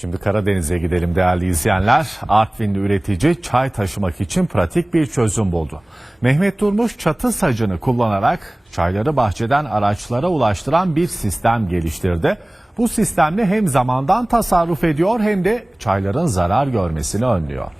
Şimdi Karadeniz'e gidelim değerli izleyenler. Artvinli üretici çay taşımak için pratik bir çözüm buldu. Mehmet Durmuş çatı sacını kullanarak çayları bahçeden araçlara ulaştıran bir sistem geliştirdi. Bu sistemle hem zamandan tasarruf ediyor hem de çayların zarar görmesini önlüyor.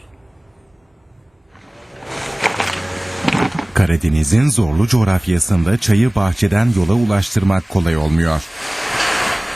Karadeniz'in zorlu coğrafyasında çayı bahçeden yola ulaştırmak kolay olmuyor.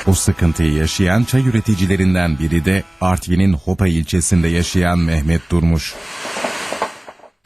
O sıkıntıyı yaşayan çay üreticilerinden biri de Artvin'in Hopa ilçesinde yaşayan Mehmet Durmuş.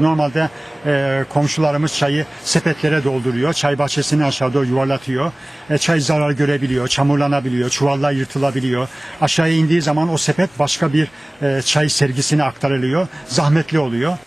Normalde e, komşularımız çayı sepetlere dolduruyor. Çay bahçesini aşağı doğru yuvarlatıyor. E, çay zarar görebiliyor, çamurlanabiliyor, çuvallar yırtılabiliyor. Aşağıya indiği zaman o sepet başka bir e, çay sergisine aktarılıyor. Zahmetli oluyor.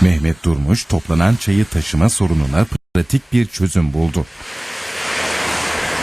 Mehmet Durmuş toplanan çayı taşıma sorununa pratik bir çözüm buldu.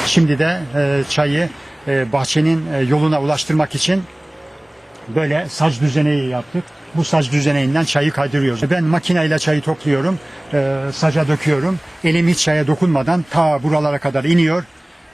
Şimdi de e, çayı e, bahçenin e, yoluna ulaştırmak için böyle saç düzeneği yaptık. Bu saç düzeneğinden çayı kaydırıyoruz. Ben makineyle çayı topluyorum, e, saca döküyorum. Elim hiç çaya dokunmadan ta buralara kadar iniyor.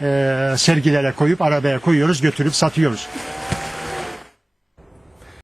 E, sergilere koyup arabaya koyuyoruz, götürüp satıyoruz.